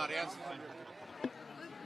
ਲਾ ਰਿਹਾ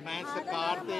ਮੈਂ ਸਰਕਾਰ ਤੇ,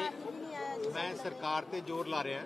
ਮੈਂ ਸਰਕਾਰ ਤੇ ਜ਼ੋਰ ਲਾ ਰਿਹਾ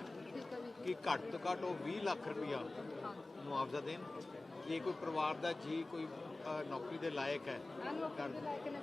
ਕਿ ਘੱਟ ਤੋਂ ਘੱਟ ਉਹ 20 ਲੱਖ ਰੁਪਇਆ ਮੁਆਵਜ਼ਾ ਦੇਣ। ਜੇ ਕੋਈ ਪਰਿਵਾਰ ਦਾ ਜੀ ਕੋਈ ਨੌਕਰੀ ਦੇ ਲਾਇਕ ਹੈ।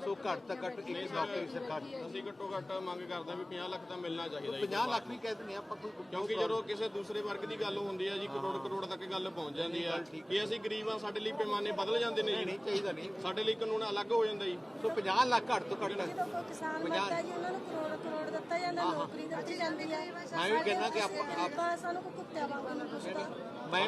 ਸੋ ਘੱਟ ਤੋਂ ਘੱਟ ਇੱਕ ਨੌਕਰੀ ਸਰਕਾਰ ਅਸੀਂ ਘੱਟੋ ਘੱਟ ਮੰਗ ਕਰਦੇ ਹਾਂ ਵੀ 50 ਲੱਖ ਤਾਂ ਮਿਲਣਾ ਚਾਹੀਦਾ ਜੀ 50 ਲੱਖ ਵੀ ਕਹਿ ਦਿੰਦੇ ਹਾਂ ਆਪਾਂ ਕੋਈ ਕਿਉਂਕਿ ਜਦੋਂ ਕਿਸੇ ਦੂਸਰੇ ਵਰਗ ਦੀ ਗੱਲ ਹੁੰਦੀ ਹੈ ਜੀ ਕਰੋੜ ਕਰੋੜ ਤੱਕ ਗੱਲ ਪਹੁੰਚ ਜਾਂਦੀ ਆ ਕਿ ਅਸੀਂ ਗਰੀਬ ਆ ਸਾਡੇ ਲਈ ਪੈਮਾਨੇ ਬਦਲ ਜਾਂਦੇ ਨੇ ਨਹੀਂ ਜੀ। ਨਹੀਂ ਚਾਹੀਦਾ ਨਹੀਂ। ਸਾਡੇ ਲਈ ਕਾਨੂੰਨ ਅਲੱਗ ਹੋ ਜਾਂਦਾ ਜੀ। ਸੋ 50 ਲੱਖ ਘੱਟ ਤੋਂ ਘੱਟ ਜਦੋਂ ਕੋਈ ਕਿਸਾਨ ਮਰਦਾ ਜੀ ਉਹਨਾਂ ਨੂੰ ਕਰੋੜ ਕਰੋੜ ਦਿੱਤਾ ਜਾਂਦਾ ਨੌਕਰੀ ਦਿੱਤੀ ਜਾਂਦੀ ਹੈ। ਮੈਂ ਵੀ ਕਹਿੰਦਾ ਕਿ ਆਪਾਂ- ਆਪਾਂ ਸਾਨੂੰ ਕੋਈ ਕੁੱਤਿਆਂ ਵਾਂਗੂ ਨਹੀਂ ਪੁੱਛਦਾ ਮੈਂ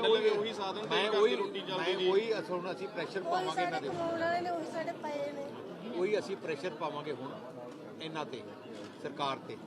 ਉਹੀ ਉਹੀ ਸਾਧਨ ਤੇ ਮੈਂ ਉਹੀ ਰੋਟੀ ਚੱਲਦੀ ਮੈਂ। ਉਹੀ ਅਸਲ ਹੁਣ ਅਸੀਂ ਪ੍ਰੈਸ਼ਰ ਉਹੀ ਪਾਵਾਂਗੇ ਇਹਨਾਂ ਸਾਡੇ ਦੇ ਕਮਾਉਣ ਵਾਲੇ ਨੇ ਉਹੀ ਸਾਡੇ ਪਏ ਨੇ। ਉਹੀ ਅਸੀਂ ਪ੍ਰੈਸ਼ਰ ਪਾਵਾਂਗੇ ਹੁਣ ਇਹਨਾਂ ਤੇ ਸਰਕਾਰ ਤੇ।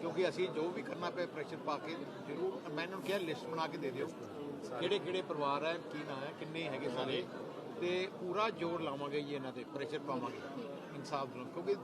ਕਿਉਂਕਿ ਅਸੀਂ ਜੋ ਵੀ ਕਰਨਾ ਪਿਆ ਪ੍ਰੈਸ਼ਰ ਪਾ ਕੇ ਜ਼ਰੂਰ ਮੈਂ ਇਹਨਾਂ ਨੂੰ ਕਿਹਾ ਲਿਸਟ ਬਣਾ ਕੇ ਦੇ ਦਿਓ। ਕਿਹੜੇ ਕਿਹੜੇ ਪਰਿਵਾਰ ਹੈ ਕੀ ਨਾਂ ਹੈ ਕਿੰਨੇ ਹੈਗੇ ਸਾਰੇ। ਤੇ ਪੂਰਾ ਜ਼ੋਰ ਲਾਵਾਂਗੇ ਜੀ ਇਹਨਾਂ ਤੇ ਪ੍ਰੈਸ਼ਰ ਪਾਵਾਂਗੇ। ਇਨਸਾਫ ਦਿਲਾਉਣ ਕਿਉਂਕਿ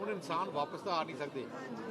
ਹੁਣ ਇਨਸਾਨ ਵਾਪਸ ਤਾਂ ਆ ਨਹੀਂ ਸਕਦੇ।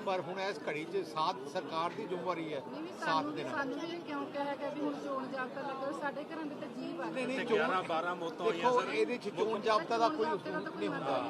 ਪਰ ਹੁਣ ਇਸ ਘੜੀ 'ਚ ਸਾਥ ਸਰਕਾਰ ਦੀ ਜ਼ਿੰਮੇਵਾਰੀ ਹੈ ਸਾਥ ਦੇਣਾ। ਸਾਨੂੰ ਵੀ ਕਿਉਂ ਕਿਹਾ ਗਿਆ ਵੀ ਹੁਣ ਚੋਣ ਜਾਬਤਾ ਲੱਗਾ ਸਾਡੇ ਘਰਾਂ ਦੇ ਤਾਂ ਜੀਵ ਆ ਨਹੀਂ ਨਹੀਂ 11 12 ਮੌਤਾਂ ਹੋਈਆਂ ਸਰ। ਇਹਦੇ 'ਚ ਚੋਣ ਜਾਬਤਾ ਦਾ ਕੋਈ ਨਹੀਂ ਹੁੰਦਾ।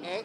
ਇਹ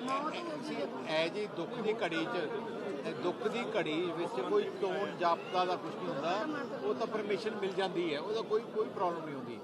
ਇਹ ਜੀ ਦੁੱਖ ਦੀ ਘੜੀ 'ਚ ਦੁੱਖ ਦੀ ਘੜੀ ਵਿੱਚ ਕੋਈ ਚੋਣ ਜਾਬਤਾ ਦਾ ਕੁਝ ਨਹੀਂ ਹੁੰਦਾ ਉਹ ਤਾਂ ਪਰਮਿਸ਼ਨ ਮਿਲ ਜਾਂਦੀ ਹੈ ਉਹਦਾ ਕੋਈ ਕੋਈ ਪ੍ਰੋਬਲਮ ਨਹੀਂ ਹੁੰਦੀ।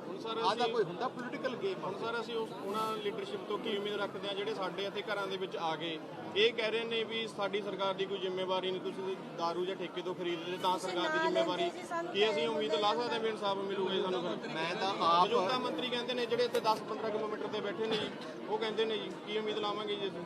ਤਾਂ ਕੋਈ ਹੁੰਦਾ ਪੋਲੀਟੀਕਲ ਗੇਮ ਹੁਣ ਸਰ ਅਸੀਂ ਉਹਨਾਂ ਲੀਡਰਸ਼ਿਪ ਤੋਂ ਕੀ ਉਮੀਦ ਰੱਖਦੇ ਹਾਂ ਜਿਹੜੇ ਸਾਡੇ ਇੱਥੇ ਘਰਾਂ ਦੇ ਵਿੱਚ ਆ ਗਏ ਇਹ ਕਹਿ ਰਹੇ ਨੇ ਵੀ ਸਾਡੀ ਸਰਕਾਰ ਦੀ ਕੋਈ ਜ਼ਿੰਮੇਵਾਰੀ ਨਹੀਂ ਤੁਸੀਂ ਦਾਰੂ ਜਾਂ ਠੇਕੇ ਤੋਂ ਖਰੀਦਦੇ ਤਾਂ ਸਰਕਾਰ ਦੀ ਜ਼ਿੰਮੇਵਾਰੀ ਕੀ ਅਸੀਂ ਉਮੀਦ ਲਾ ਸਕਦੇ ਹਾਂ ਵੀ ਇਨਸਾਫ ਮਿਲੂਗਾ ਜੀ ਸਾਨੂੰ? ਫਿਰ ਮੈਂ ਤਾਂ ਆਪ ਮੌਜੂਦਾ ਮੰਤਰੀ ਕਹਿੰਦੇ ਨੇ ਜਿਹੜੇ ਇੱਥੇ 10-15 ਕਿਲੋਮੀਟਰ ਤੇ ਬੈਠੇ ਨੇ ਜੀ ਉਹ ਕਹਿੰਦੇ ਨੇ ਜੀ ਕੀ ਉਮੀਦ ਲਾਵਾਂਗੇ ਜੀ ਅਸੀਂ?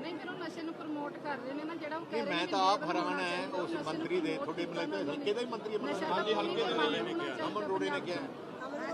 ਨਹੀਂ ਫਿਰ ਉਹ ਨਸ਼ੇ ਨੂੰ ਪ੍ਰਮੋਟ ਕਰ ਰਹੇ ਨੇ ਨਾ ਜਿਹੜਾ ਉਹ ਕਹਿ ਰਹੇ ਮੈਂ ਨੇ ਤਾਂ ਆਪ ਹੈਰਾਨ ਹੈ ਉਸ ਮੰਤਰੀ ਦੇ ਤੁਹਾਡੇ ਨੇ। ਹਲਕੇ ਦਾ ਹੀ ਮੰਤਰੀ ਹੈ ਹਾਂਜੀ ਹਲਕੇ ਦੇ ਚਾਹੀਦਾ ਅਮਨ ਰੋੜੇ ਨੇ ਕਿਹਾ।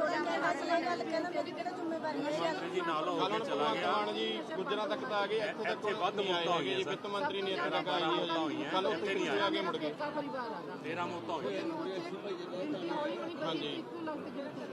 ਅਮਨ ਰੋੜਾ ਨੇ ਅਸਲ ਗੱਲ ਕਹਿੰਦਾ ਮੇਰੀ ਕਿਹੜਾ ਜ਼ਿੰਮੇਵਾਰੀ ਹੈ ਜੀ ਨਾਲ ਹੋ ਕੱਲ ਕੇ ਹੁਣ ਚਲਾ ਭਗਵੰਤ ਗਿਆ ਮਾਨ ਜੀ ਗੁੱਜਰਾਂ ਤੱਕ ਤਾਂ ਆ ਗਏ ਇੱਥੇ ਤੱਕ ਇੱਥੇ ਵੱਧ ਨਹੀਂ ਆਏ ਮੌਤਾਂ ਹੈਗੇ ਜੀ ਹੋਈਆਂ ਵਿੱਤ ਮੰਤਰੀ ਨੇ ਇੱਥੇ ਤੱਕ ਆਈ ਹੈ ਕੱਲ ਉੱਥੇ ਨਹੀਂ ਆ ਕੇ ਮੁੜ ਗਏ ਠੇਕਾ ਪਰਿਵਾਰ ਆ ਗਾ 13 ਮੌਤਾਂ ਹੋਈਆਂ ਗਿਣਤੀ ਹੌਲੀ ਹੌਲੀ ਵਧੀ ਇੱਕੋ ਲੰਕ ਗਿਣਤੀ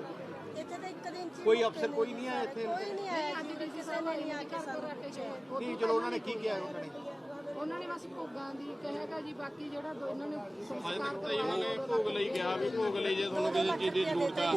ਇੱਥੇ ਤਾਂ ਇੱਕ ਦਿਨ ਚ ਕੋਈ ਅਫਸਰ ਕੋਈ ਨਹੀਂ ਆਇਆ ਇੱਥੇ? ਕੋਈ ਨਹੀਂ ਆਇਆ ਕਿਸੇ ਨੇ ਨਹੀਂ ਆ ਕੇ ਸਾਨੂੰ ਨਹੀਂ ਚਲੋ ਉਹਨਾਂ ਨੇ ਕੀ ਕਿਹਾ ਉਹਨਾਂ ਨੇ ਉਹਨਾਂ ਨੇ ਬਸ ਭੋਗਾਂ ਦੀ ਕਹੇਗਾ ਜੀ ਬਾਕੀ ਜਿਹੜਾ ਦੋ ਇਹਨਾਂ ਨੇ ਅੱਜ ਸੰਸਕਾਰ ਤੱਕ ਤਾਂ ਜੀ ਉਹਨਾਂ ਨੇ ਭੋਗ ਲਈ ਕਿਹਾ ਵੀ ਭੋਗ ਲਈ ਜੇ ਤੁਹਾਨੂੰ ਕਿਸੇ ਚੀਜ਼ ਦੀ ਜ਼ਰੂਰਤ ਆ।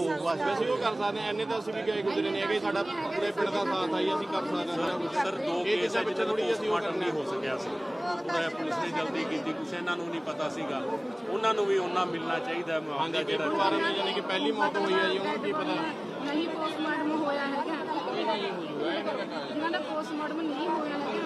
ਅਸੀਂ ਉਹ ਕਰ ਸਕਦੇ ਹਾਂ ਇੰਨੇ ਤਾਂ ਅਸੀਂ ਵੀ ਗਏ ਗੁਜ਼ਰੇ ਨਹੀਂ ਹੈਗੇ ਸਾਡਾ ਪੂਰੇ ਪਿੰਡ ਦਾ ਸਾਥ ਆਈ ਅਸੀਂ ਕਰ ਸਕਦੇ ਹਾਂ ਸਾਰਾ ਦੋ ਇਹ ਕੇਸ ਵਿੱਚ ਥੋੜੀ ਅਸੀਂ ਉਹ ਪੋਸਟਮਾਰਟਮ ਨਹੀਂ ਹੋ ਸਕਿਆ ਸੀ। ਪੂਰਾ ਪੁਲਿਸ ਨੇ ਜਲਦੀ ਕੀਤੀ ਕੁਛ ਇਹਨਾਂ ਨੂੰ ਨਹੀਂ ਪਤਾ ਸੀਗਾ। ਉਹਨਾਂ ਨੂੰ ਵੀ ਉਹਨਾਂ ਮਿਲਣਾ ਚਾਹੀਦਾ ਮੁਆਵਜ਼ਾ ਹਾਂਜੀ ਕਈ ਜਿਹੜਾ ਪਰਿਵਾਰਾਂ ਨੇ ਯਾਨੀ ਕਿ ਪਹਿਲੀ ਮੌਤ ਹੋਈ ਹੈ ਜੀ ਉਹਨਾਂ ਨੂੰ ਕੀ ਪਤਾ? ਨਹੀਂ ਪੋਸਟਮਾਰਟਮ ਹੋਇਆ ਹੈਗਾ ਇਹਨਾਂ ਦਾ ਪੋਸਟਮਾਰਟਮ ਨਹੀਂ ਹੋਇਆ ਹੈਗਾ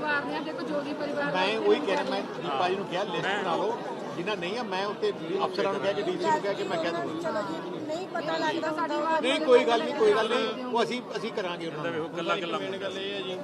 ਪਰਿਵਾਰ ਨੇ ਦੇਖੋ ਜੋਗੀ ਪਰਿਵਾਰ ਮੈਂ ਉਹੀ ਕਹਿ ਰਿਹਾ ਮੈਂ ਦੀਪਾ ਜੀ ਨੂੰ ਕਿਹਾ ਲਿਸਟ ਬਣਾ ਲਓ। ਜਿਨ੍ਹਾਂ ਨਹੀਂ ਆ ਮੈਂ ਉੱਤੇ ਅਫਸਰਾਂ ਨੂੰ ਕਹਿ ਕੇ ਡੀਸੀ ਨੂੰ ਕਹਿ ਕੇ ਮੈਂ ਕਹਿ ਦੂੰਗਾ। ਚਲੋ ਜੀ ਨਹੀਂ ਪਤਾ ਲੱਗਦਾ ਸਾਡੀ ਹੁੰਦਾ। ਆਵਾਜ਼ ਨਹੀਂ ਕੋਈ ਗੱਲ ਨਹੀਂ ਕੋਈ ਗੱਲ ਨਹੀਂ। ਉਹ ਅਸੀਂ ਅਸੀਂ ਕਰਾਂਗੇ ਉਹਨਾਂ ਨੂੰ। ਗੱਲਾਂ ਗੱਲਾਂ ਮੇਨ ਗੱਲ ਇਹ ਹੈ ਜੀ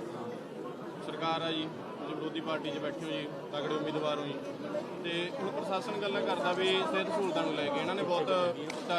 ਸਰਕਾਰ ਆ ਜੀ ਤੁਸੀਂ ਵਿਰੋਧੀ ਪਾਰਟੀ 'ਚ ਬੈਠੇ ਹੋ ਜੀ ਤਗੜੇ ਉਮੀਦਵਾਰ ਹੋ ਜੀ। ਤੇ ਹੁਣ ਪ੍ਰਸ਼ਾਸਨ ਗੱਲਾਂ ਕਰਦਾ ਵੀ ਸਿਹਤ ਸਹੂਲਤਾਂ ਨੂੰ ਲੈ ਕੇ ਇਹਨਾਂ ਨੇ ਬਹੁਤ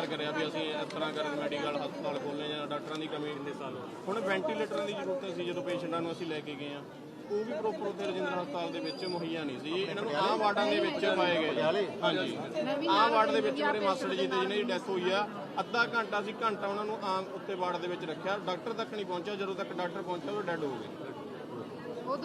ਕਰਿਆ ਵੀ ਅਸੀਂ ਇਸ ਤਰ੍ਹਾਂ ਕਰਕੇ ਮੈਡੀਕਲ ਹਸਪਤਾਲ ਖੋਲ੍ਹਣੇ ਜਾਂ ਡਾਕਟਰਾਂ ਦੀ ਕਮੀ। ਕਿੰਨੇ ਸਾਲ ਹੁਣ ਵੈਂਟੀਲੇਟਰਾਂ ਦੀ ਜ਼ਰੂਰਤ ਸੀ ਜਦੋਂ ਪੇਸ਼ੈਂਟਾਂ ਨੂੰ ਅਸੀਂ ਲੈ ਕੇ ਗਏ ਆ ਉਹ ਵੀ ਪ੍ਰੋਪਰ ਉੱਥੇ ਰਜਿੰਦਰ ਹਸਪਤਾਲ ਦੇ ਵਿੱਚ ਮੁਹੱਈਆ ਨਹੀਂ ਸੀ। ਇਹਨਾਂ ਨੂੰ ਆਹ ਵਾਰਡਾਂ ਦੇ ਵਿੱਚ ਪਾਏ ਗਏ। ਹਾਂਜੀ। ਆਹ ਵਾਰਡ ਦੇ ਵਿੱਚ ਮੇਰੇ ਮਾਸਟਰ ਜੀ ਤੇ ਜਿਹਨਾਂ ਦੀ ਡੈਥ ਹੋਈ ਆ ਅੱਧਾ ਘੰਟਾ ਸੀ ਘੰਟਾ ਉਹਨਾਂ ਨੂੰ ਆਮ ਉੱਤੇ ਵਾਰਡ ਦੇ ਵਿੱਚ ਰੱਖਿਆ। ਡਾਕਟਰ ਤੱਕ ਨਹੀਂ ਪਹੁੰਚਿਆ। ਜਦੋਂ ਤੱਕ ਡਾਕਟਰ ਪਹੁੰਚਿਆ ਉਹ ਡੈੱਡ ਹੋ ਗਏ।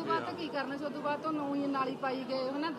ਬਾਅਦ ਤਾਂ ਕੀ ਕਰਨਾ ਸੀ? ਉਦੋਂ ਬਾਅਦ ਤਾਂ ਨੌਂ ਹੀ ਨਾਲੀ ਪਾਈ ਗਏ ਹਨਾ?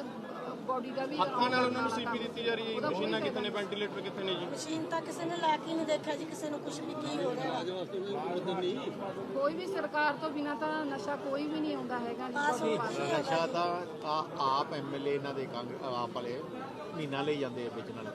ਬੋਡੀ ਦਾ ਵੀ ਹੱਥਾਂ ਨਾਲ ਉਹਨਾਂ ਨੂੰ ਸੀਪੀ ਦਿੱਤੀ ਜਾ ਰਹੀ ਹੈ। ਮਸ਼ੀਨਾਂ ਕਿੱਥੇ ਨੇ ਵੈਂਟੀਲੇਟਰ ਕਿੱਥੇ ਨੇ ਜੀ? ਮਸ਼ੀਨ ਤਾਂ ਕਿਸੇ ਨੇ ਲਾ ਕੇ ਨਹੀਂ ਦੇਖਿਆ ਜੀ ਕਿਸੇ ਨੂੰ ਕੁਝ ਵੀ ਕੀ ਹੋ ਰਿਹਾ। ਕੋਈ ਵੀ ਸਰਕਾਰ ਤੋਂ ਬਿਨਾ ਤਾਂ ਨਸ਼ਾ ਕੋਈ ਵੀ ਨਹੀਂ ਆਉਂਦਾ ਹੈਗਾ ਜੀ ਨਸ਼ਾ ਤਾਂ ਆ- ਆਪ ਐਮਐਲਏ ਇਹਨਾਂ ਦੇ ਕਾਂਗ ਆਪ ਵਾਲੇ ਮਹੀਨਾ ਲਈ ਜਾਂਦੇ ਆ ਵੇਚਣ ਵਾਲੇ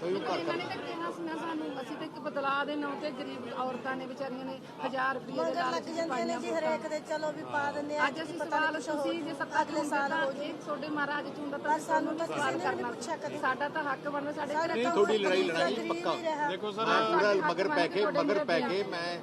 ਕੋਈ ਉਹ ਘਰ ਇਹਨਾਂ ਨੇ ਤਾਂ ਕਿਹਾ ਸੀ ਨਾ ਸਾਨੂੰ ਅਸੀਂ ਤਾਂ ਇੱਕ ਬਦਲਾਅ ਦੇ ਨਾਂ ਤੇ ਗਰੀਬ ਔਰਤਾਂ ਨੇ ਵਿਚਾਰੀਆਂ ਨੇ 1000 ਰੁਪਏ ਦੇ ਮਗਰ ਲਾਲਚ ਲੱਗ ਚ ਜਾਂਦੇ ਨੇ ਪਾਈਆਂ ਜੀ ਹਰੇਕ ਦੇ ਚਲੋ ਵੀ ਪਾ ਦਿੰਦੇ ਆ ਅੱਜ ਅਸੀਂ ਸਵਾਲ ਤੁਸੀਂ ਜੇ ਸੱਤਾ ਅਗਲੇ ਸਾਲ ਹੋ ਜੀ ਜੀ ਤੁਹਾਡੇ ਮਹਾਰਾਜ ਚ ਹੁੰਦਾ ਤਾਂ ਸਾਨੂੰ ਤਾਂ ਸਵਾਲ ਕਿਸੇ ਨੇ ਕਰਨਾ ਪੁੱਛਿਆ ਕਦੇ। ਸਾਡਾ ਤਾਂ ਹੱਕ ਬਣਦਾ ਸਾਡੇ ਘਰੇ ਨਹੀਂ ਤਾਂ ਥੋੜੀ ਲੜਾਈ ਲੜਾਈ ਪੱਕਾ। ਦੇਖੋ ਸਰ ਮੈਂ ਪੂਰਾ ਮਗਰ ਪੈ ਕੇ ਮਗਰ ਪੈ ਕੇ ਮੈਂ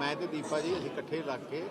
ਮੈਂ ਤੇ ਦੀਪਾ ਜੀ ਅਸੀਂ ਇਕੱਠੇ ਲੱਗ ਕੇ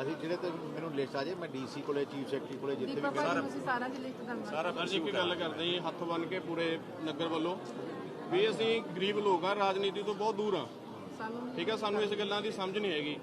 ਅਸੀਂ ਜਿਹੜੇ ਤੇ ਮੈਨੂੰ ਲਿਸਟ ਆ ਜੇ ਮੈਂ ਡੀਸੀ ਕੋਲੇ ਚੀਫ ਸੈਕਟਰੀ ਕੋਲੇ ਜਿੱਥੇ ਵੀ ਦੀ ਲਿਸਟ ਦਵਾਂਗੇ ਸਾਰਾ ਗੱਲ ਕਰਦੇ ਜੀ ਹੱਥ ਬੰਨ ਕੇ ਪੂਰੇ ਨਗਰ ਵੱਲੋਂ। ਵੀ ਅਸੀਂ ਗਰੀਬ ਲੋਕ ਆ ਰਾਜਨੀਤੀ ਤੋਂ ਬਹੁਤ ਦੂਰ ਆ। ਠੀਕ ਆ ਸਾਨੂੰ ਇਸ ਗੱਲਾਂ ਦੀ ਸਮਝ ਨਹੀਂ ਹੈਗੀ।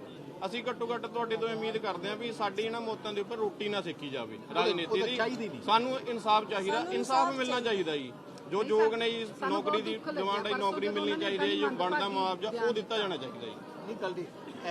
ਅਸੀਂ ਘੱਟੋ ਘੱਟ ਤੁਹਾਡੇ ਤੋਂ ਉਮੀਦ ਕਰਦੇ ਹਾਂ ਵੀ ਸਾਡੀ ਇਹਨਾਂ ਮੌਤਾਂ ਦੇ ਉੱਪਰ ਰੋਟੀ ਨਾ ਸੇਕੀ ਜਾਵੇ ਰਾਜਨੀਤੀ ਦੀ। ਸਾਨੂੰ ਇਨਸਾਫ ਚਾਹੀਦਾ ਇਨਸਾਫ ਮਿਲਣਾ ਚਾਹੀਦਾ। ਜੀ। ਜੋ ਯੋਗ ਨੇ ਜੀ ਨੌਕਰੀ ਦੀ ਡਿਮਾਂਡ ਹੈ ਨੌਕਰੀ ਮਿਲਣੀ ਚਾਹੀਦੀ ਹੈ ਜੋ ਬਣਦਾ ਮੁਆਵਜ਼ਾ ਉਹ ਦਿੱਤਾ ਜਾਣਾ ਚਾਹੀਦਾ ਜੀ। ਨਹੀਂ ਗੱਲ ਦੀ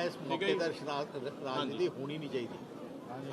ਇਸ ਮੌਕੇ ਦਾ ਰਾਜਨੀਤੀ ਹੋਣੀ ਨਹੀਂ ਚਾਹੀਦੀ।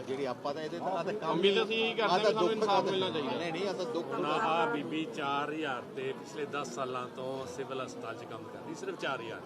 ਜਿਹੜੀ ਆਪਾਂ ਤਾਂ ਇਹਦੇ ਤਾਂ ਤਾਂ ਕੰਮ ਉਮੀਦ ਅਸੀਂ ਇਹੀ ਕਰਦੇ ਸਾਨੂੰ ਇਨਸਾਫ ਮਿਲਣਾ ਚਾਹੀਦਾ। ਨਹੀਂ ਨਹੀਂ ਆ ਤਾਂ ਦੁੱਖ ਨਾ ਆ ਬੀਬੀ 4000 ਤੇ ਪਿਛਲੇ 10 ਸਾਲਾਂ ਤੋਂ ਸਿਵਲ ਹਸਪਤਾਲ 'ਚ ਕੰਮ ਕਰਦੀ ਸਿਰਫ 4000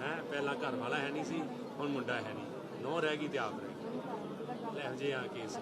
ਹੈ ਪਹਿਲਾਂ ਘਰ ਵਾਲਾ ਹੈ ਨਹੀਂ ਸੀ। ਹੁਣ ਮੁੰਡਾ ਹੈ ਨਹੀਂ। ਨੋ ਰਹਿ ਗਈ ਤੇ ਆਪ ਰਹਿ ਗਈ। ਇਹੋ ਜਿਹੇ ਆ ਕੇਸ।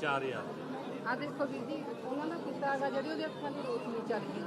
4000 ਆ ਦੇਖੋ ਵੀਰ ਜੀ, ਉਹਨਾਂ ਦਾ ਕੀਤਾ ਹੈਗਾ ਜਿਹੜੀ ਉਹਦੀ ਅੱਖਾਂ ਦੀ ਰੋਸ਼ਨੀ ਚੱਲ ਗਈ।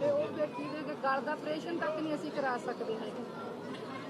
ਤੇ ਉਹ ਵਿਅਕਤੀ ਦੇ ਗਲ ਦਾ ਆਪਰੇਸ਼ਨ ਤੱਕ ਨਹੀਂ ਅਸੀਂ ਕਰਾ ਸਕਦੇ ਹੈਗੇ।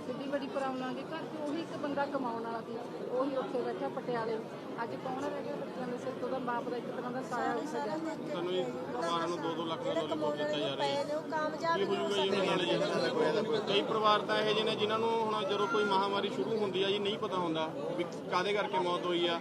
ਕਿੱਡੀ ਵੱਡੀ ਪ੍ਰੋਬਲਮ ਘਰ 'ਚ ਉਹੀ ਇੱਕ ਬੰਦਾ ਕਮਾਉਣ ਵਾਲਾ ਸੀ। ਉਹੀ ਉੱਥੇ ਬੈਠਾ ਪਟਿਆਲੇ ਅੱਜ ਕੌਣ ਰਹਿ ਗਿਆ ਬੱਚਿਆਂ ਦੇ ਸਿਰ ਤੋਂ? ਦਾ ਬਾਪ ਦਾ ਇੱਕ ਤਰ੍ਹਾਂ ਦਾ ਸਾਇਆ ਉੱਠ ਗਿਆ। ਸਾਨੂੰ ਜੀ ਪਰਿਵਾਰਾਂ ਨੂੰ 2-2 ਲੱਖ ਦਾ ਲੋਨ ਦਿੱਤਾ ਜਾ ਰਿਹਾ ਹੈ। ਕਾਮਯਾਬ ਹੋ ਕਈ ਪਰਿਵਾਰ ਤਾਂ ਇਹੋ ਜਿਹੇ ਨੇ ਜਿਨ੍ਹਾਂ ਨੂੰ ਹੁਣ ਜਦੋਂ ਕੋਈ ਮਹਾਮਾਰੀ ਸ਼ੁਰੂ ਹੁੰਦੀ ਆ ਜੀ ਨਹੀਂ ਪਤਾ ਹੁੰਦਾ ਵੀ ਕਾਦੇ ਕਰਕੇ ਮੌਤ ਹੋਈ ਆ।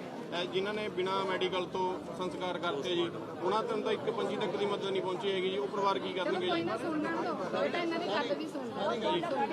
ਜਿਨ੍ਹਾਂ ਨੇ ਬਿਨਾ ਮੈਡੀਕਲ ਤੋਂ ਸੰਸਕਾਰ ਕਰਤੇ ਜੀ ਉਹਨਾਂ ਤੋਂ ਤਾਂ ਇੱਕ ਪੰਜੀ ਤੱਕ ਦੀ ਮਦਦ ਨਹੀਂ ਪਹੁੰਚੀ ਹੈਗੀ ਜੀ। ਉਹ ਪਰਿਵਾਰ ਕੀ ਕਰਨਗੇ ਜੀ?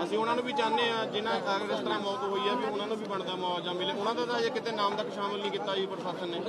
ਅਸੀਂ ਉਹਨਾਂ ਨੂੰ ਵੀ ਚਾਹੁੰਦੇ ਆ ਜਿਨ੍ਹਾਂ ਅਗਰ ਇਸ ਤਰ੍ਹਾਂ ਮੌਤ ਹੋਈ ਆ ਵੀ ਉਹਨਾਂ ਨੂੰ ਵੀ ਬਣਦਾ ਮੁਆਵਜ਼ਾ ਮਿਲੇ। ਉਹਨਾਂ ਦਾ ਤਾਂ ਅਜੇ ਕਿਤੇ ਨਾਮ ਤੱਕ ਸ਼ਾਮਲ ਨਹੀਂ ਕੀਤਾ ਜੀ ਪ੍ਰਸ਼ਾਸਨ ਨੇ।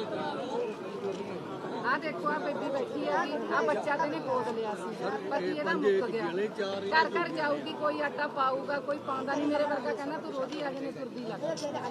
ਆ ਦੇਖੋ ਆ ਬੇਬੀ ਬੈਠੀ ਆ ਆ ਬੱਚਾ ਤੇ ਨੇ ਗੋਦ ਲਿਆ ਸੀ। ਪਤੀ ਇਹਦਾ ਮੁੱਕ ਗਿਆ। ਘਰ ਘਰ ਜਾਊਗੀ ਕੋਈ ਆਟਾ ਪਾਊਗਾ ਕੋਈ ਪਾਉਂਦਾ ਨਹੀਂ। ਮੇਰੇ ਵਰਗਾ ਕਹਿੰਦਾ ਤੂੰ ਰੋਜ਼ ਹੀ ਆ ਜਨੇ ਤੁਰਦੀ ਲੱਗ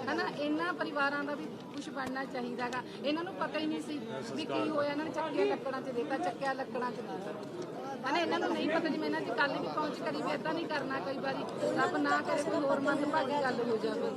ਹਨਾ? ਇਹਨਾਂ ਪਰਿਵਾਰਾਂ ਦਾ ਵੀ ਕੁਝ ਬਣਨਾ ਚਾਹੀਦਾਗਾ ਇਹਨਾਂ ਨੂੰ ਪਤਾ ਹੀ ਨਹੀਂ ਸੀ ਵੀ ਕੀ ਹੋਇਆ। ਇਹਨਾਂ ਨੇ ਚੱਕਿਆ ਲੱਕੜਾਂ 'ਚ ਦੇਤਾ ਚੱਕਿਆ ਲੱਕੜਾਂ 'ਚ ਦੇਤਾ ਹਨਾ ਇਹਨਾਂ ਨੂੰ ਨਹੀਂ ਪਤਾ ਜਿਵੇਂ ਇਹਨਾਂ ਦੀ ਕੱਲ ਵੀ ਪਹੁੰਚ ਕਰੀ ਵੀ ਏਦਾਂ ਨਹੀਂ ਕਰਨਾ ਕਈ ਵਾਰੀ। ਰੱਬ ਨਾ ਕਰੇ ਕੋਈ ਹੋਰ ਮੰਦ ਭਾਗੀ ਗੱਲ ਹੋ ਜਾਵੇ।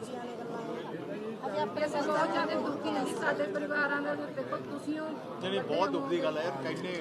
ਅਸੀਂ ਬਹੁਤ ਜ਼ਿਆਦਾ ਦੁਖੀ ਹਾਂ ਜੀ ਸਾਡੇ ਪਰਿਵਾਰਾਂ ਦਾ ਦੇਖੋ ਤੁਸੀਂ ਉਹ ਜਿਹੜੀ ਬਹੁਤ ਦੁੱਖ ਦੀ ਗੱਲ ਹੈ ਯਾਰ ਕਿੰਨੇ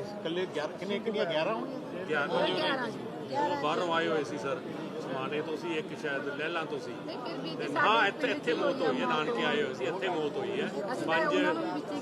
ਇਕੱਲੇ 11 ਕਿੰਨੇ ਕਿੰਨੀਆਂ 11 ਹੋਣਗੀਆਂ ਗਿਆਨ ਗਿਆਰਾਂ ਜੀ ਉਹ ਬਾਹਰੋਂ ਆਏ ਹੋਏ ਸੀ ਸਰ। ਸਮਾਣੇ ਤੋਂ ਸੀ ਇੱਕ ਸ਼ਾਇਦ ਲਹਿਲਾਂ ਤੋਂ ਸੀ। ਨਹੀਂ ਫਿਰ ਵੀ ਤੇ ਜੀ ਹਾਂ ਸਾਡੇ ਇੱਥੇ ਇੱਥੇ ਮੌਤ ਹੋਈ ਹੈ ਨਾਨਕੇ ਆਏ ਹੋਏ ਸੀ ਇੱਥੇ ਮੌਤ ਹੋਈ ਹੈ। ਪੰਜ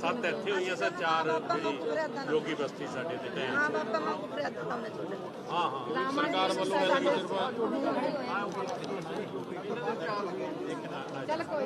ਸੱਤ ਇੱਥੇ ਹੋਈਆਂ ਸਰ ਚਾਰ ਜਿਹੜੀ ਜੋਗੀ ਬਸਤੀ ਸਾਡੇ ਤੇ ਟਾਈਮ ਹਾਂ ਬਾਬਾ ਮੈਂ ਕੁਪਰਿਆ ਦਿੱਤਾ ਉਹਨੇ ਛੋਟੇ ਹਾਂ ਹਾਂ। ਸਰਕਾਰ ਵੱਲੋਂ ਚੱਲ ਕੋਈ ਨਾ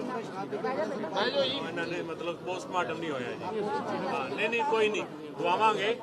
ਬਹਿ ਜਾ। ਇਹਨਾਂ ਨੇ ਮਤਲਬ ਪੋਸਟਮਾਰਟਮ ਨਹੀਂ ਹੋਇਆ ਜੀ। ਹਾਂ ਨਹੀਂ ਨਹੀਂ ਕੋਈ ਨਹੀਂ। ਦਵਾਵਾਂਗੇ।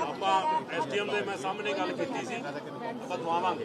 ਆਪਾਂ ਐਸਡੀਐਮ ਦੇ ਮੈਂ ਸਾਹਮਣੇ ਗੱਲ ਕੀਤੀ ਸੀ। ਆਪਾਂ ਦਵਾਵਾਂਗੇ।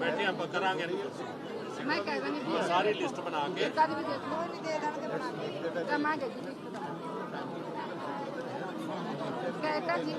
ਬੈਠੇ ਆਪਾਂ ਕਰਾਂਗੇ। ਮੈਂ ਕਹਿ ਵੀ ਸਾਰੀ ਲਿਸਟ ਬਣਾ ਕੇ। ਕਦ ਵੀ ਦੇਖ ਲਓ। ਵੀ ਦੇ ਦੇਣਗੇ ਬਣਾ ਕੇ। ਕਹਿ ਜੀ। ਕਹਿ ਕਾ ਜੀ।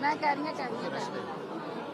ਮੈਂ ਕਹਿ ਰਹੀ ਹਾਂ ਕਹਿ ਰਹੀ ਹਾਂ।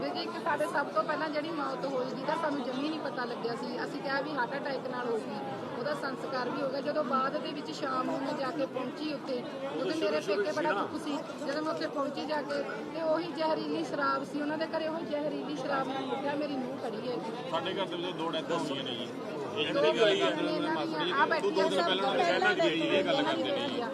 ਵੀ ਜੀ ਇੱਕ ਸਾਡੇ ਸਭ ਤੋਂ ਪਹਿਲਾਂ ਜਿਹੜੀ ਮੌਤ ਹੋਈ ਜਿਹਦਾ ਸਾਨੂੰ ਜਮੀ ਨਹੀਂ ਪਤਾ ਲੱਗਿਆ ਸੀ। ਅਸੀਂ ਕਿਹਾ ਵੀ ਹਾਰਟ ਅਟੈਕ ਨਾਲ ਹੋ ਗਈ। ਉਹਦਾ ਸੰਸਕਾਰ ਵੀ ਹੋ ਗਿਆ। ਜਦੋਂ ਬਾਅਦ ਦੇ ਵਿੱਚ ਸ਼ਾਮ ਨੂੰ ਮੈਂ ਜਾ ਕੇ ਪਹੁੰਚੀ ਉੱਥੇ ਕਿਉਂਕਿ ਮੇਰੇ ਪੇਕੇ ਬੜਾ ਦੁੱਖ ਸੀ। ਜਦੋਂ ਮੈਂ ਉੱਥੇ ਪਹੁੰਚੀ ਜਾ ਕੇ ਤੇ ਉਹੀ ਜ਼ਹਿਰੀਲੀ ਸ਼ਰਾਬ ਸੀ। ਉਹਨਾਂ ਦੇ ਘਰੇ ਉਹੀ ਜ਼ਹਿਰੀਲੀ ਸ਼ਰਾਬ ਨਾਲ ਮੁੱਕਿਆ ਮੇਰੀ ਨੂੰਹ ਖੜੀ ਹੈ ਸਾਡੇ ਘਰ ਦੇ ਵਿੱਚ ਦੋ ਡੈਥਾਂ ਹੋਈਆਂ ਨੇ ਜੀ। ਆ ਬੈਠੀਆਂ ਸਭ ਤੋਂ ਪਹਿਲਾਂ ਇਹ ਇਹ ਗੱਲ ਕਰਦੇ ਨੇ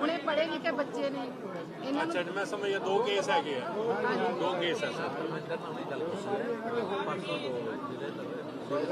ਹੁਣ ਇਹ ਪੜ੍ਹੇ ਲਿਖੇ ਬੱਚੇ ਨੇ ਇਹਨਾਂ ਨੂੰ ਅੱਛਾ ਮੈਂ ਸਮਝਿਆ ਦੋ ਕੇਸ ਹੈਗੇ ਆ ਦੋ ਕੇਸ ਹੈ ਸਰ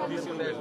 ਡੀਸੀ ਨੂੰ ਮਿਲ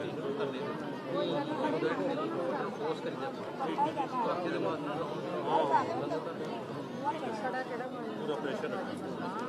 ਖੜਾ ਕਿਹੜਾ ਹੋਇਆ ਪੂਰਾ ਪ੍ਰੈਸ਼ਰ ਹੈ ਵੀ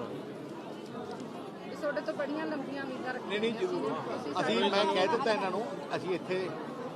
ਤੁਹਾਡੇ ਤੋਂ ਬੜੀਆਂ ਲੰਬੀਆਂ ਉਮੀਦਾਂ ਰੱਖੀਆਂ ਨਹੀਂ ਨਹੀਂ ਜ਼ਰੂਰ। ਅਸੀਂ ਮੈਂ ਕਹਿ ਦਿੱਤਾ ਇਹਨਾਂ ਨੂੰ ਅਸੀਂ ਇੱਥੇ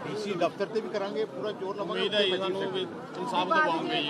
ਡੀਸੀ ਦਫ਼ਤਰ ਤੇ ਵੀ ਕਰਾਂਗੇ ਪੂਰਾ ਜ਼ੋਰ ਲਵਾਂਗੇ ਉਮੀਦ ਹੈ ਜੀ ਸਾਨੂੰ ਵੀ ਇਨਸਾਫ ਦਿਵਾਉਂਗੇ ਜੀ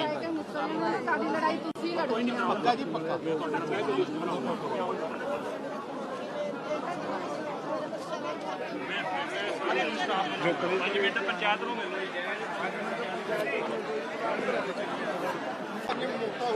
ਸਾਡੀ ਲੜਾਈ ਤੁਸੀਂ ਲੜੋਗੇ ਪੱਕਾ ਜੀ ਪੱਕਾ। ਪੰਜ ਮਿੰਟ ਪੰਚਾਇਤ ਨੂੰ ਮਿਲ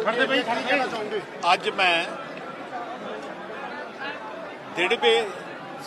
ਖੜਦੇ ਬਈ ਖੜ ਜਾਣਾ ਚਾਹੁੰਦੇ ਅੱਜ ਮੈਂ ਦਿੜਬੇ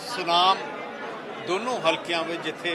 ਸੁਨਾਮ ਦੋਨੋਂ ਹਲਕਿਆਂ ਵਿੱਚ ਜਿੱਥੇ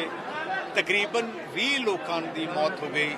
ਤਕਰੀਬਨ 20 ਲੋਕਾਂ ਦੀ ਮੌਤ ਹੋ ਗਈ।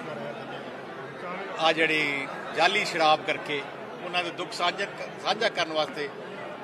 ਆ ਜਿਹੜੇ ਜਾਲੀ ਸ਼ਰਾਬ ਕਰਕੇ ਉਹਨਾਂ ਦੇ ਦੁੱਖ ਸਾਂਝਾ ਸਾਂਝਾ ਕਰਨ ਵਾਸਤੇ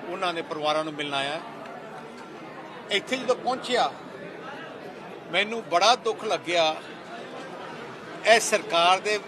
ਉਹਨਾਂ ਦੇ ਪਰਿਵਾਰਾਂ ਨੂੰ ਮਿਲਣ ਆਇਆ। ਇੱਥੇ ਜਦੋਂ ਪਹੁੰਚਿਆ, ਮੈਨੂੰ ਬੜਾ ਦੁੱਖ ਲੱਗਿਆ। ਇਹ ਸਰਕਾਰ ਦੇ,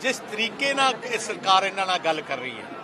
ਜਿਸ ਤਰੀਕੇ ਨਾਲ ਇਹ ਸਰਕਾਰ ਇਹਨਾਂ ਨਾਲ ਗੱਲ ਕਰ ਰਹੀ ਹੈ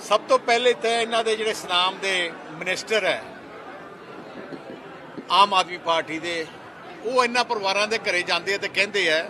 ਸਭ ਤੋਂ ਪਹਿਲੇ ਤਾਂ ਇਹਨਾਂ ਦੇ ਜਿਹੜੇ ਸਨਾਮ ਦੇ ਮਿਨਿਸਟਰ ਹੈ, ਆਮ ਆਦਮੀ ਪਾਰਟੀ ਦੇ, ਉਹ ਇਹਨਾਂ ਪਰਿਵਾਰਾਂ ਦੇ ਘਰੇ ਜਾਂਦੇ ਆ ਤੇ ਕਹਿੰਦੇ ਆ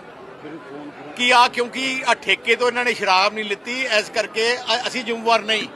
ਕਿ ਆ ਕਿਉਂਕਿ ਆ ਠੇਕੇ ਤੋਂ ਇਹਨਾਂ ਨੇ ਸ਼ਰਾਬ ਨਹੀਂ ਲਿੱਤੀ, ਇਸ ਕਰਕੇ ਅਸੀਂ ਜ਼ਿੰਮੇਵਾਰ ਨਹੀਂ।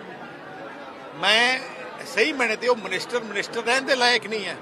ਮੈਂ ਸਹੀ ਮੈਨੇ ਤੇ ਉਹ ਮਿਨਿਸਟਰ ਮਿਨਿਸਟਰ ਰਹਿਣ ਦੇ ਲਾਇਕ ਨਹੀਂ ਹੈ।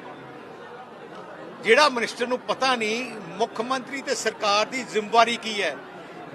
ਜਿਹੜਾ ਮਿਨਿਸਟਰ ਨੂੰ ਪਤਾ ਨਹੀਂ, ਮੁੱਖ ਮੰਤਰੀ ਤੇ ਸਰਕਾਰ ਦੀ ਜ਼ਿੰਮੇਵਾਰੀ ਕੀ ਹੈ?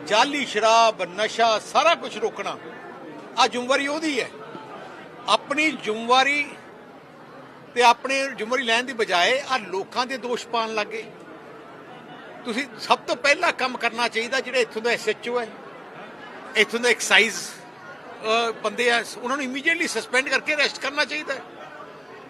ਜਾਲੀ ਸ਼ਰਾਬ, ਨਸ਼ਾ, ਸਾਰਾ ਕੁਝ ਰੋਕਣਾ। ਆ ਜ਼ਿੰਮੇਵਾਰੀ ਉਹਦੀ ਹੈ। ਆਪਣੀ ਜ਼ਿੰਮੇਵਾਰੀ ਤੇ ਆਪਣੇ ਜ਼ਿੰਮੇਵਾਰੀ ਲੈਣ ਦੀ ਬਜਾਏ ਆ ਲੋਕਾਂ ਦੇ ਦੋਸ਼ ਪਾਣ ਲੱਗੇ। ਤੁਸੀਂ ਸਭ ਤੋਂ ਪਹਿਲਾ ਕੰਮ ਕਰਨਾ ਚਾਹੀਦਾ ਜਿਹੜੇ ਇੱਥੋਂ ਦਾ ਐਸਐਚਓ ਹੈ। ਇੱਥੋਂ ਦਾ ਐਕਸਾਈਜ਼ ਬੰਦੇ ਆ, ਉਹਨਾਂ ਨੂੰ ਇਮੀਡੀਏਟਲੀ ਸਸਪੈਂਡ ਕਰਕੇ ਅਰੈਸਟ ਕਰਨਾ ਚਾਹੀਦਾ ਹੈ।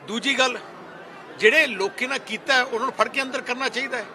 ਦੂਜੀ ਗੱਲ, ਜਿਹੜੇ ਲੋਕਾਂ ਨੇ ਕੀਤਾ ਉਹਨਾਂ ਨੂੰ ਫੜ ਕੇ ਅੰਦਰ ਕਰਨਾ ਚਾਹੀਦਾ ਹੈ।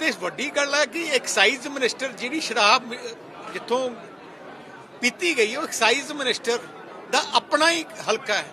ਤੇ ਵੱਡੀ ਗੱਲ ਹੈ ਕਿ ਐਕਸਾਈਜ਼ ਮਿਨਿਸਟਰ ਜਿਹੜੀ ਸ਼ਰਾਬ ਜਿੱਥੋਂ ਪੀਤੀ ਗਈ ਉਹ ਐਕਸਾਈਜ਼ ਮਿਨਿਸਟਰ ਦਾ ਆਪਣਾ ਹੀ ਹਲਕਾ ਹੈ।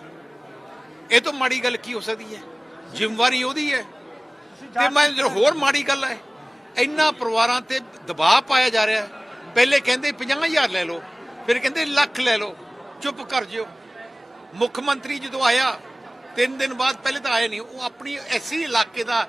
ਇਹ ਤੋਂ ਮਾੜੀ ਗੱਲ ਕੀ ਹੋ ਸਕਦੀ ਹੈ? ਜ਼ਿੰਮੇਵਾਰੀ ਉਹਦੀ ਹੈ। ਤੇ ਮੈਂ ਜੋ ਹੋਰ ਮਾੜੀ ਗੱਲ ਹੈ ਇੰਨਾ ਪਰਿਵਾਰਾਂ ਤੇ ਦਬਾਅ ਪਾਇਆ ਜਾ ਰਿਹਾ ਹੈ। ਪਹਿਲੇ ਕਹਿੰਦੇ 50000 ਲੈ ਲਓ ਫਿਰ ਕਹਿੰਦੇ ਲੱਖ ਲੈ ਲਓ। ਚੁੱਪ ਕਰ ਜਿਓ। ਮੁੱਖ ਮੰਤਰੀ ਜਦੋਂ ਆਇਆ ਤਿੰਨ ਦਿਨ ਬਾਅਦ ਪਹਿਲੇ ਤਾਂ ਆਇਆ ਨਹੀਂ ਉਹ ਆਪਣੀ ਐਸੀ ਇਲਾਕੇ ਦਾ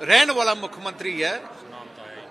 ਰਹਿਣ ਵਾਲਾ ਮੁੱਖ ਮੰਤਰੀ ਹੈ।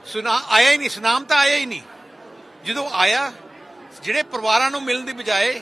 ਸੁਨਾ ਆਇਆ ਹੀ ਨਹੀਂ ਸੁਨਾਮ ਤਾਂ ਆਇਆ ਹੀ ਨਹੀਂ। ਜਦੋਂ ਆਇਆ ਜਿਹੜੇ ਪਰਿਵਾਰਾਂ ਨੂੰ ਮਿਲਣ ਦੀ ਬਜਾਏ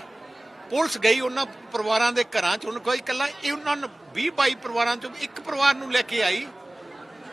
ਪੁਲਿਸ ਗਈ ਉਹਨਾਂ ਪਰਿਵਾਰਾਂ ਦੇ ਘਰਾਂ 'ਚ, ਉਹਨਾਂ ਕੋਈ ਇਕੱਲਾ, ਇਹ ਉਹਨਾਂ ਨੂੰ 20 22 ਪਰਿਵਾਰਾਂ 'ਚੋਂ ਇੱਕ ਪਰਿਵਾਰ ਨੂੰ ਲੈ ਕੇ ਆਈ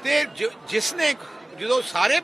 ਤੇ ਜਿਸ ਨੇ ਜਦੋਂ ਸਾਰੇ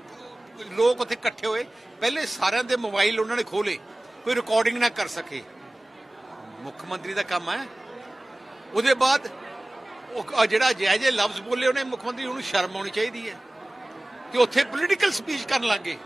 ਲੋਕ ਉੱਥੇ ਇਕੱਠੇ ਹੋਏ, ਪਹਿਲੇ ਸਾਰਿਆਂ ਦੇ ਮੋਬਾਈਲ ਉਹਨਾਂ ਨੇ ਖੋਲੇ ਕੋਈ ਰਿਕਾਰਡਿੰਗ ਨਾ ਕਰ ਸਕੇ। ਮੁੱਖ ਮੰਤਰੀ ਦਾ ਕੰਮ ਹੈ। ਉਹਦੇ ਬਾਅਦ ਉਹ ਜਿਹੜਾ ਜਾਇਜ਼ ਜਿਹੇ ਲਫ਼ਜ਼ ਬੋਲੇ, ਉਹਨੇ ਮੁੱਖ ਮੰਤਰੀ ਨੂੰ ਸ਼ਰਮ ਆਉਣੀ ਚਾਹੀਦੀ ਹੈ। ਤੇ ਉੱਥੇ ਪੋਲੀਟੀਕਲ ਸਪੀਚ ਕਰਨ ਲੱਗੇ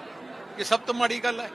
ਇਹ ਸਭ ਤੋਂ ਮਾੜੀ ਗੱਲ ਹੈ।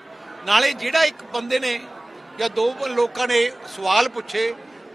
ਨਾਲੇ ਜਿਹੜਾ ਇੱਕ ਬੰਦੇ ਨੇ ਜਾਂ ਦੋ ਲੋਕਾਂ ਨੇ ਸਵਾਲ ਪੁੱਛੇ,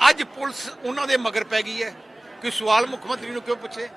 ਅੱਜ ਪੁਲਿਸ ਉਹਨਾਂ ਦੇ ਮਗਰ ਪੈ ਗਈ ਹੈ। ਕਿ ਸਵਾਲ ਮੁੱਖ ਮੰਤਰੀ ਨੂੰ ਕਿਉਂ ਪੁੱਛੇ?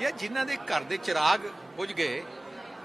ਇਹ ਜਿਨ੍ਹਾਂ ਦੇ ਘਰ ਦੇ ਚਿਰਾਗ ਬੁਝ ਗਏ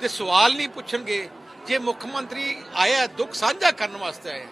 ਤੇ ਸਵਾਲ ਨਹੀਂ ਪੁੱਛਣਗੇ, ਜੇ ਮੁੱਖ ਮੰਤਰੀ ਆਇਆ ਦੁੱਖ ਸਾਂਝਾ ਕਰਨ ਵਾਸਤੇ ਆਇਆ,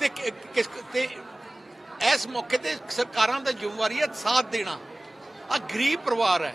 ਤੇ ਕਿਸ ਤੇ ਇਸ ਮੌਕੇ ਤੇ ਸਰਕਾਰਾਂ ਦਾ ਜ਼ਿੰਮੇਵਾਰੀ ਹੈ ਸਾਥ ਦੇਣਾ। ਆ ਗਰੀਬ ਪਰਿਵਾਰ ਹੈ।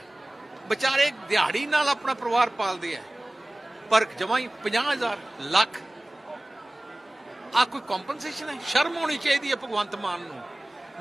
ਵਿਚਾਰੇ ਦਿਹਾੜੀ ਨਾਲ ਆਪਣਾ ਪਰਿਵਾਰ ਪਾਲਦੇ ਆ ਪਰ ਜਮਾਂ ਹੀ 50000 ਲੱਖ ਆ ਕੋਈ ਕੰਪਨਸੇਸ਼ਨ ਹੈ? ਸ਼ਰਮ ਹੋਣੀ ਚਾਹੀਦੀ ਹੈ ਭਗਵੰਤ ਮਾਨ ਨੂੰ।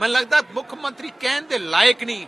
ਮੈਨੂੰ ਲੱਗਦਾ ਮੁੱਖ ਮੰਤਰੀ ਕਹਿਣ ਦੇ ਲਾਇਕ ਨਹੀਂ।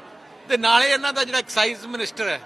ਤੇ ਨਾਲੇ ਇਹਨਾਂ ਦਾ ਜਿਹੜਾ ਐਕਸਾਈਜ਼ ਮਿਨਿਸਟਰ ਹੈ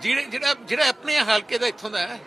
ਜਿਹੜੇ ਜਿਹੜਾ ਜਿਹੜਾ ਆਪਣੇ ਹਲਕੇ ਦਾ ਇੱਥੋਂ ਦਾ ਹੈ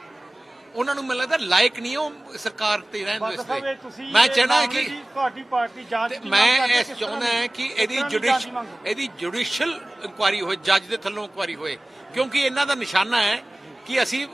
ਉਹਨਾਂ ਨੂੰ ਮੈਨੂੰ ਲੱਗਦਾ ਲਾਇਕ ਨਹੀਂ ਉਹ ਸਰਕਾਰ ਤੇ ਰਹਿਣ ਇਹ ਵਾਸਤੇ ਮੈਂ ਚਾਹਣਾ ਕਿ ਦੀ ਤੁਹਾਡੀ ਪਾਰਟੀ ਜਾਂਚ ਦੀ ਮੈਂ ਇਸ ਚਾਹੁੰਦਾ ਹਾਂ ਦੀ- ਕਿ ਇਹਦੀ ਦੀ ਦੀ ਜੁਡੀਸ਼? ਇਹਦੀ ਜੁਡੀਸ਼ੀਅਲ ਇਨਕੁਆਰੀ ਹੋਏ ਜੱਜ ਦੇ ਥੱਲੋਂ ਇਨਕੁਆਰੀ ਹੋਏ। ਕਿਉਂਕਿ ਇਹਨਾਂ ਦਾ ਨਿਸ਼ਾਨਾ ਹੈ ਕਿ ਅਸੀਂ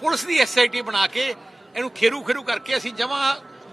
ਪੁਲਿਸ ਦੀ ਐਸਆਈਟੀ ਬਣਾ ਕੇ ਇਹਨੂੰ ਖੇਰੂ ਖੇਰੂ ਕਰਕੇ ਅਸੀਂ ਜਮਾ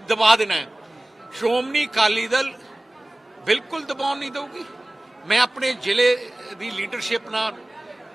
ਦਬਾ ਦੇਣਾ ਹੈ। ਸ਼੍ਰੋਮਣੀ ਅਕਾਲੀ ਦਲ ਬਿਲਕੁਲ ਦਬਾਉਣ ਨਹੀਂ ਦਊਗੀ। ਮੈਂ ਆਪਣੇ ਜ਼ਿਲ੍ਹੇ ਦੀ ਲੀਡਰਸ਼ਿਪ ਨਾਲ,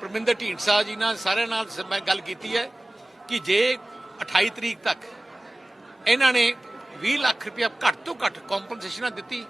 ਪਰਮਿੰਦਰ ਢੀਂਡਸਾ ਜੀ ਨਾਲ, ਸਾਰਿਆਂ ਨਾਲ ਮੈਂ ਗੱਲ ਕੀਤੀ ਹੈ ਕਿ ਜੇ 28 ਤਰੀਕ ਤੱਕ ਇਹਨਾਂ ਨੇ 20 ਲੱਖ ਰੁਪਇਆ ਘੱਟ ਤੋਂ ਘੱਟ ਕੰਪਨਸੇਸ਼ਨਾਂ ਦਿੱਤੀ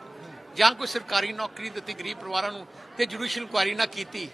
ਜਾਂ ਕੋਈ ਸਰਕਾਰੀ ਨੌਕਰੀ ਦਿੱਤੀ, ਗਰੀਬ ਪਰਿਵਾਰਾਂ ਨੂੰ ਤੇ ਜੁਡੀਸ਼ੀਅਲ ਇਨਕੁਆਇਰੀ ਨਾ ਕੀਤੀ,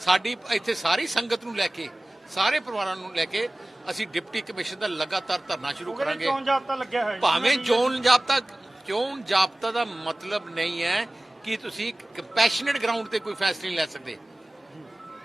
ਸਾਡੀ, ਇੱਥੇ ਸਾਰੀ ਸੰਗਤ ਨੂੰ ਲੈ ਕੇ ਸਾਰੇ ਪਰਿਵਾਰਾਂ ਨੂੰ ਲੈ ਕੇ ਅਸੀਂ ਡਿਪਟੀ ਕਮਿਸ਼ਨ ਦਾ ਲਗਾਤਾਰ ਧਰਨਾ ਸ਼ੁਰੂ ਕਰਾਂਗੇ। ਚੋਣ ਜਾਬਤਾ ਲੱਗਿਆ ਹੋਇਆ। ਭਾਵੇਂ ਚੋਣ ਜਾਬਤਾ ਚੋਣ ਜਾਬਤਾ ਦਾ ਮਤਲਬ ਨਹੀਂ ਹੈ ਕਿ ਤੁਸੀਂ ਕੰਪੈਸ਼ਨੇਟ ਗਰਾਊਂਡ ਤੇ ਕੋਈ ਫੈਸਲਾ ਨਹੀਂ ਲੈ ਸਕਦੇ।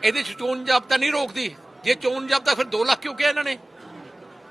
ਇਹਦੇ ਚ ਚੋਣ ਜਾਬਤਾ ਨਹੀਂ ਰੋਕਦੀ। ਜੇ ਚੋਣ ਜਾਬਤਾ ਫਿਰ 2 ਲੱਖ ਕਿਉਂ ਕਿਹਾ ਇਹਨਾਂ ਨੇ?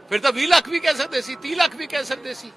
ਫਿਰ ਤਾਂ 20 ਲੱਖ ਵੀ ਕਹਿ ਸਕਦੇ ਸੀ 30 ਲੱਖ ਵੀ ਕਹਿ ਸਕਦੇ ਸੀ।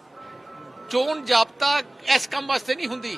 ਚੋਣ ਜਾਬਤਾ ਇਸ ਕੰਮ ਵਾਸਤੇ ਨਹੀਂ ਹੁੰਦੀ।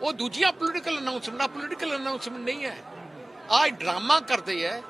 ਉਹ ਦੂਜੀਆਂ ਪੋਲੀਟੀਕਲ ਅਨਾਉਂਸਮੈਂਟਾਂ ਪੋਲੀਟੀਕਲ ਅਨਾਉਂਸਮੈਂਟ ਨਹੀਂ ਹੈ। ਆਹ ਡਰਾਮਾ ਕਰਦੇ ਹੈ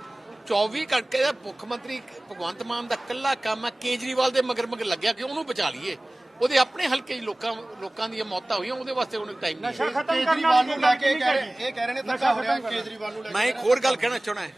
24 ਘੰਟੇ ਦਾ ਮੁੱਖ ਮੰਤਰੀ ਭਗਵੰਤ ਮਾਨ ਦਾ ਕੱਲਾ ਕੰਮ ਹੈ ਕੇਜਰੀਵਾਲ ਦੇ ਮਗਰ ਮਗਰ ਲੱਗਿਆ ਕਿ ਉਹਨੂੰ ਬਚਾ ਲਈਏ। ਉਹਦੇ ਆਪਣੇ ਹਲਕੇ 'ਚ ਲੋਕਾਂ ਲੋਕਾਂ ਦੀਆਂ ਮੌਤਾਂ ਹੋਈਆਂ ਉਹਦੇ ਵਾਸਤੇ ਉਹਨੂੰ ਟਾਈਮ ਨਹੀਂ ਨਸ਼ਾ ਖਤਮ ਕਰਨ ਕੇਜਰੀਵਾਲ ਵਾਲੀ ਨੂੰ ਲੈ ਕੇ ਕਹਿ ਰਹੇ ਇਹ ਕਹਿ ਰਹੇ ਨੇ ਧੱਕਾ ਹੋ ਰਿਹਾ। ਕੇਜਰੀਵਾਲ ਨੂੰ ਲੈ ਮੈਂ ਇੱਕ ਹੋਰ ਗੱਲ ਕਹਿਣਾ ਚਾਹਣਾ ਹੈ।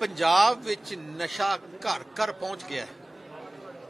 ਪੰਜਾਬ ਵਿੱਚ ਨਸ਼ਾ ਘਰ ਘਰ ਪਹੁੰਚ ਗਿਆ ਹੈ।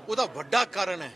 ਉਹਦਾ ਵੱਡਾ ਕਾਰਨ ਹੈ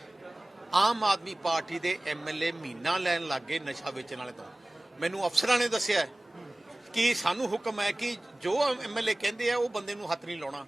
ਆਮ ਆਦਮੀ ਪਾਰਟੀ ਦੇ ਐਮਐਲਏ ਮਹੀਨਾ ਲੈਣ ਲੱਗੇ ਨਸ਼ਾ ਵੇਚਣ ਵਾਲੇ ਤੋਂ। ਮੈਨੂੰ ਅਫਸਰਾਂ ਨੇ ਦੱਸਿਆ ਕਿ ਸਾਨੂੰ ਹੁਕਮ ਹੈ ਕਿ ਜੋ ਐਮਐਲਏ ਕਹਿੰਦੇ ਆ, ਉਹ ਬੰਦੇ ਨੂੰ ਹੱਥ ਨਹੀਂ ਲਾਉਣਾ।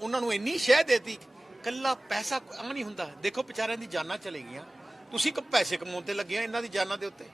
ਉਹਨਾਂ ਨੂੰ ਇੰਨੀ ਸ਼ਹਿ ਦੇਤੀ, ਕੱਲਾ ਪੈਸਾ ਆ ਨਹੀਂ ਹੁੰਦਾ। ਦੇਖੋ, ਵਿਚਾਰਿਆਂ ਦੀ ਜਾਨਾਂ ਚਲੇ ਗਈਆਂ। ਤੁਸੀਂ ਕ ਪੈਸੇ ਕਮਾਉਣ ਤੇ ਲੱਗੇ ਆ, ਇਹਨਾਂ ਦੀ ਜਾਨਾਂ ਦੇ ਉੱਤੇ।